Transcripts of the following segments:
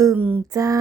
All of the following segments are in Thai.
อึ่งจ้า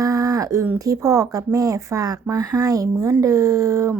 อึ่งที่พ่อกับแม่ฝากมาให้เหมือนเดิม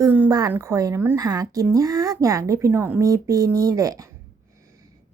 อึ่งบ้านข่อยนะมันหากินยากอยากได้พี่น้องมีปีนี้แหละ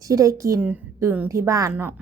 ที่ได้กินอึ่งที่บ้านเนาะ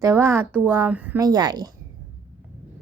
แต่ว่าตัวไม่ใหญ่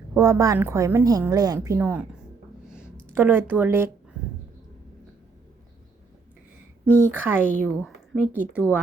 เพราะว่าบ้านข่อยมันแห็งแรงพี่น้อง ก็เลยตัวเล็ก มีไข่อยู่ไม่กี่ตัว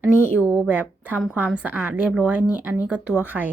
อันนี้อยู่แบบทำความสะอาดเรียบร้อยนี่อันนี้ก็ตัวไข่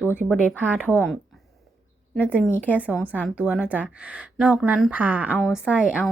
ตัวที่บดได้ผ้าท้อง น่าจะมีแค่สองสามตัวนะจ๊ะนอกนั้นผ่าเอาไส้เอา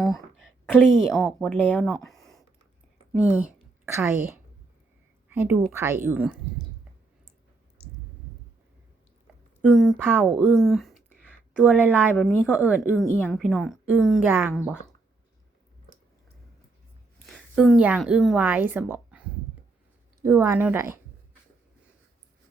คลี่ออกหมดแล้วเนาะนี่ไข่ ให้ดูไข่อึงอึงเผาอึงตัวลายๆแบบนี้เขาเอิญอึงเอียงพี่น้องอึงยางบ่อึงยางอึงไว้สมบอก หรือว่าแนวใด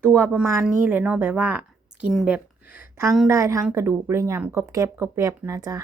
ตัวประมาณนี้เลยเนาะแบบว่า กินแบบทั้งได้ทั้งกระดูกเลยยำกรอบแกบกรอบแกบนะจ๊ะ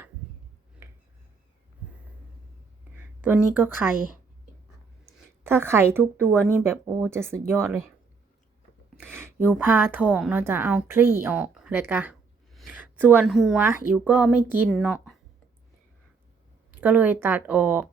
ตัวนี้ก็ไข่ ถ้าไข่ทุกตัวนี่แบบโอ้จะสุดยอดเลย อยู่พาทองเนาะจะเอาคลี่ออกเลยกะ ส่วนหัวอิวก็ไม่กินเนาะ ก็เลยตัดออก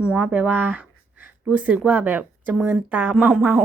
หัวไปว่า รู้สึกว่าแบบจะมืนตาเมาเมา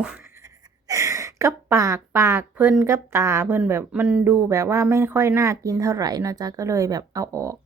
กับปากปากเพิ่นกับตาเพิ่นแบบมันดูแบบว่าไม่ค่อยน่ากินเท่าไหร่นะจ๊ะก็เลยแบบเอาออก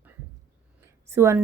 ส่วน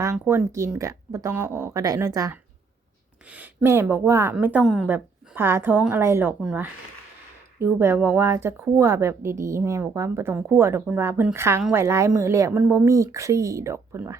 บางคนกินกะไม่ต้องเอาออกก็ได้นะจ๊ะแม่บอกว่าไม่ต้องแบบผ่าท้องอะไรหรอกคุณวะอยู่แบบบอกว่าจะคั่วแบบดีๆ แม่บอกว่าไม่ต้องคั่วดอกคุณวะเพิ่นค้างไหวร้ายมือแล้วมันบ่มีคลี่ดอกคุณวะ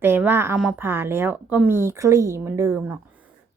แต่ว่าเอามาผ่าแล้วก็มีคลี่เหมือนเดิมเนาะ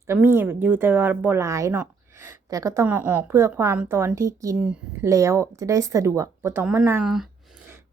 ก็มีอยู่แต่ว่าบ่หลายเนาะแต่ก็ต้องเอาออกเพื่อความตอนที่กินแล้วจะได้สะดวกบ่ต้องมานั่ง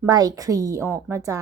ใบคลีออกนะจ๊ะ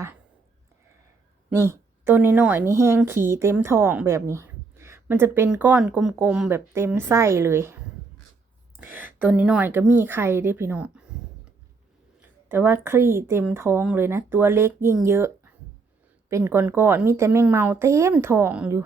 นี่ตัวนี้อยนี่แห้งขีเต็มท้องแบบนี้ มันจะเป็นก้อนกลมๆแบบเต็มไส้เลย ตัวนี้อยก็มีไข่ได้พี่น้องแต่ว่าคลีเต็มท้องเลยนะ ตัวเล็กยิ่งเยอะ เป็นก้อนๆมีแต่แมงเมาเต็มท้องอยู่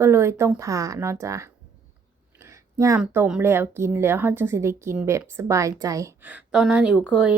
ก็เลยต้องผ่าเนาะจ้ะย่ามต้มแล้วกินแล้วเขาจังสิได้กินแบบสบายใจ ตอนนั้นอิ๋วเคย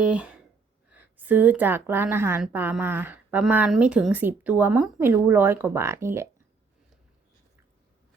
ซื้อจากร้านอาหารปลามา ประมาณไม่ถึงสิบตัวมั้งไม่รู้ร้อยกว่าบาทนี่แหละ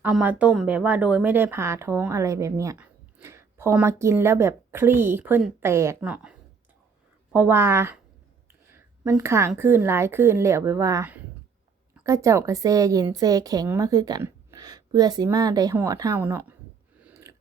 เอามาต้มแบบว่าโดยไม่ได้ผ่าท้องอะไรแบบเนี้ยพอมากินแล้วแบบคลี่เพิ่นแตกเนาะเพราะว่า มันขางขึ้นหลายขึ้นแล้วไปว่า ก็เจ้ากระเซยเย็นเซแข็งมากขึ้นกัน เพื่อสิมาได้หัวเท่าเนาะ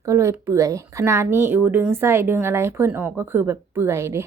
ก็เลยเปื่อย ขนาดนี้อิวดึงไส้ดึงอะไรเพื่อนออกก็คือแบบเปื่อยเด้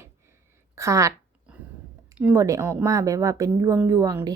ขาดมันบดได้ออกมาแบบว่าเป็นยวงยวงเด้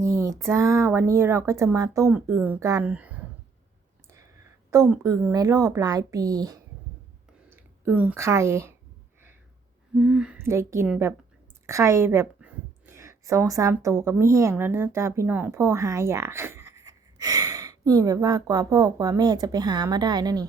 นี่จ้าวันนี้เราก็จะมาต้มอึ่งกัน ต้มอึ่งในรอบหลายปี อึ่งไข่ได้กินแบบไข่แบบสองสามตัวก็ไม่แห้งแล้วนะจ้าพี่น้องพ่อหายอยาก นี่แบบว่ากว่าพ่อกว่าแม่จะไปหามาได้นะนี่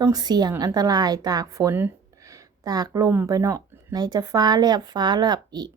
ต้องเสี่ยงอันตรายตากฝน ตากลมไปเนาะไหนจะฟ้าแลบฟ้าแลบอีก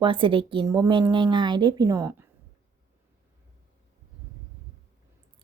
กว่าเสด็จกินโมเมนง่ายๆได้พี่น้อง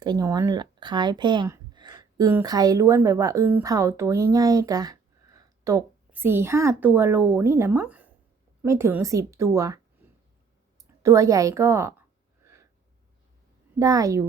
กระย้อนขายแพง อึงไข่ล้วนแบบว่า อึงเผาตัวใหญ่ๆกะ ตกสี่ห้าตัวโลนี่แหละมั้งไม่ถึงสิบตัว ตัวใหญ่ก็ ได้อยู่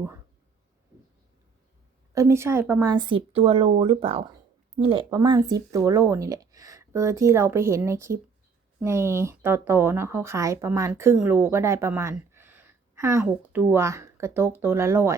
เอ้ยไม่ใช่ประมาณสิบตัวโลหรือเปล่า นี่แหละประมาณสิบตัวโลนี่แหละ เออที่เราไปเห็นในคลิปในต่อต่อเนาะเขาขายประมาณครึ่งโลก็ได้ประมาณห้าหกตัวกระตกตัวละร้อย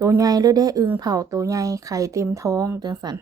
ตัวใหญ่เลยได้อึงเผาตัวใหญ่ไข่เต็มท้องจังสัน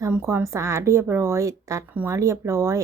ทำความสะอาดเรียบร้อย ตัดหัวเรียบร้อย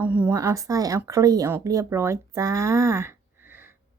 เอาหัวเอาไส้เอาคลี่ออกเรียบร้อยจ้า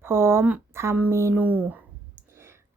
พร้อมทำเมนู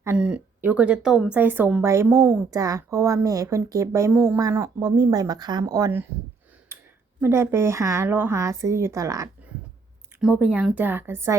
อันยูก็จะต้มใส่สมใบโมงจ้าเพราะว่าแม่เพิ่นเก็บใบโมงมาเนาะบ่มีใบมะขามอ่อนไม่ได้ไปหาเลาะหาซื้ออยู่ตลาดโมเป็นยังจ้าก็ใส่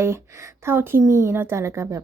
เท่าที่มีเนาะจ้าแล้วก็แบบ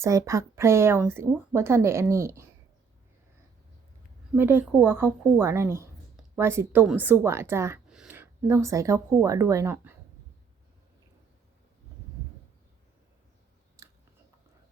ใส่ผักแพรวสิอู้บ่ทันได้อันนี้ ไม่ได้คั่วเข้าคั่วนะนี่ ว่าสิตุ่มสัวจ้า ต้องใส่ข้าวคั่วด้วยเนาะ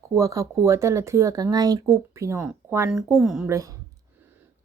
คัวข้าวคั่วแต่ละเทือก็ง่ายกุบพี่น้องควันกุ้มเลย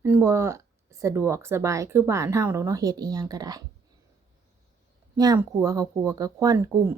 มันบ่สะดวกสบายคือบ้านเฮาดอกเนาะเฮ็ดอีหยังก็ได้ย่ามขัวข้าวคั่วก็ควันกุ้ม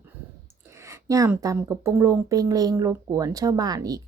ย่ามตำกับปงลงเปงเลงรบกวนชาวบ้านอีก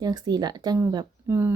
จังสีละจังแบบ อืม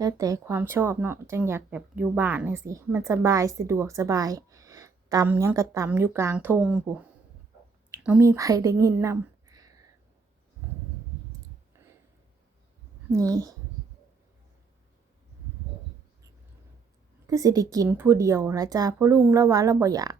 แล้วแต่ความชอบเนาะจังอยากแบบอยู่บ้านจังซี่มันสบายสะดวกสบายตำยังก็ตำอยู่กลางทงผู้ต้องมีไผได้ยินนำนี่ก็สิได้กินผู้เดียวละจ้าพ่อลุงล้วว่าเราบ่อยาก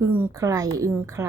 อึงใครอึงใคร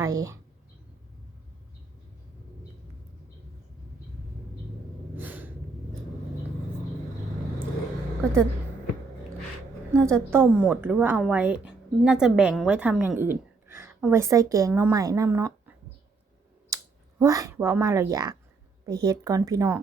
ก็จะ น่าจะต้มหมดหรือว่าเอาไว้ น่าจะแบ่งไว้ทำอย่างอื่น เอาไว้ใส่แกงเนาะใหม่น้ำเนาะว้ายเว่ามาเราอยาก ไปเฮ็ดก่อนพี่น้อง